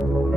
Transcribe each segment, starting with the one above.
Old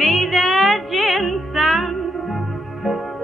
me that ginseng,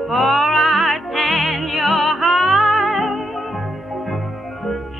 for I tan your hide.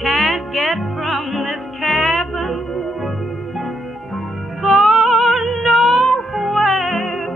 Can't get from this cabin, go nowhere.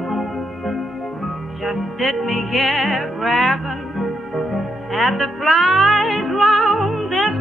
Just sit me here grabbing at the flies round this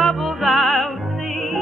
troubles I'll see.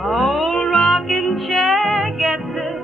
Old rocking chair gets it.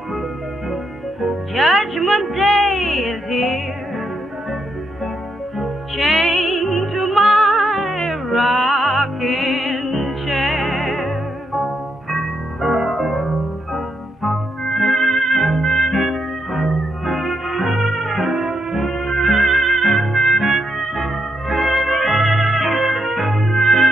Judgment Day is here.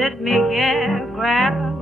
let me get grab 'em.